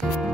Bye.